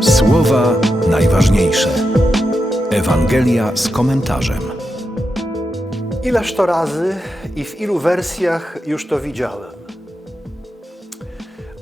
Słowa najważniejsze. Ewangelia z komentarzem. Ileż to razy i w ilu wersjach już to widziałem.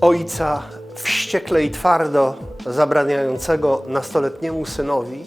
Ojca wściekle i twardo zabraniającego nastoletniemu synowi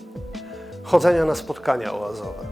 chodzenia na spotkania oazowe.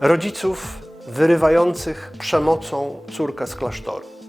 Rodziców wyrywających przemocą córkę z klasztoru.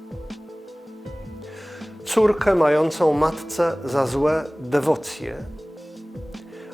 Córkę mającą matce za złe dewocje,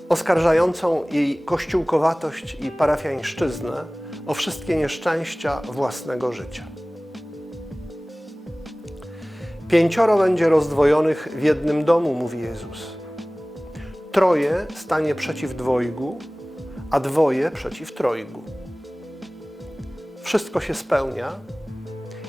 oskarżającą jej kościółkowatość i parafiańszczyznę o wszystkie nieszczęścia własnego życia. Pięcioro będzie rozdwojonych w jednym domu, mówi Jezus. Troje stanie przeciw dwojgu, a dwoje przeciw trojgu. Wszystko się spełnia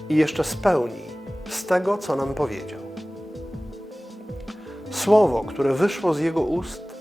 i jeszcze spełni z tego, co nam powiedział. Słowo, które wyszło z jego ust,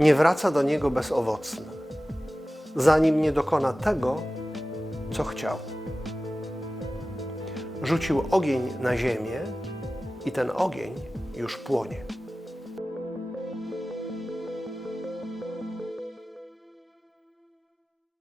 nie wraca do niego bezowocne, zanim nie dokona tego, co chciał. Rzucił ogień na ziemię i ten ogień już płonie.